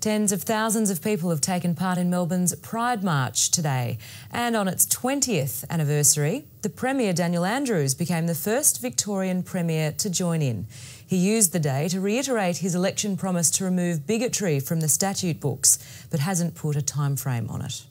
Tens of thousands of people have taken part in Melbourne's Pride March today. And on its 20th anniversary, the Premier Daniel Andrews became the first Victorian Premier to join in. He used the day to reiterate his election promise to remove bigotry from the statute books, but hasn't put a time frame on it.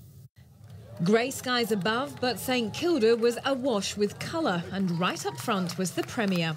Grey skies above, but St Kilda was awash with colour, and right up front was the Premier.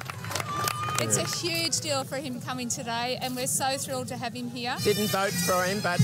It's a huge deal for him coming today, and we're so thrilled to have him here. Didn't vote for him, but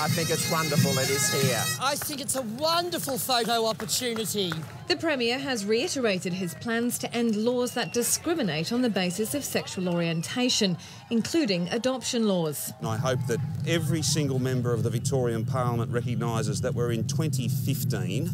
I think it's wonderful that he's here. I think it's a wonderful photo opportunity. The Premier has reiterated his plans to end laws that discriminate on the basis of sexual orientation, including adoption laws. And I hope that every single member of the Victorian Parliament recognises that we're in 2015,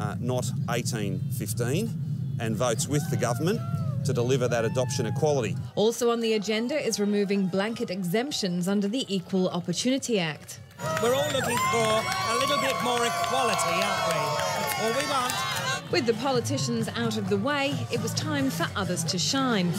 uh, not 1815, and votes with the government to deliver that adoption equality. Also on the agenda is removing blanket exemptions under the Equal Opportunity Act. We're all looking for a little bit more equality, aren't we? That's all we want. With the politicians out of the way, it was time for others to shine.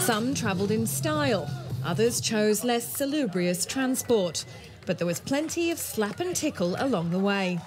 Some travelled in style, others chose less salubrious transport, but there was plenty of slap and tickle along the way.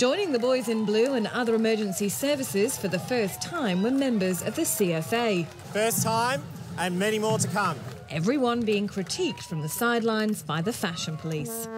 Joining the boys in blue and other emergency services for the first time were members of the CFA. First time and many more to come. Everyone being critiqued from the sidelines by the fashion police.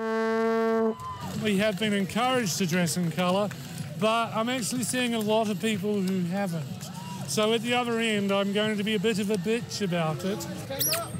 We have been encouraged to dress in colour, but I'm actually seeing a lot of people who haven't. So at the other end, I'm going to be a bit of a bitch about it.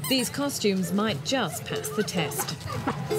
These costumes might just pass the test.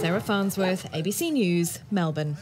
Sarah Farnsworth, ABC News, Melbourne.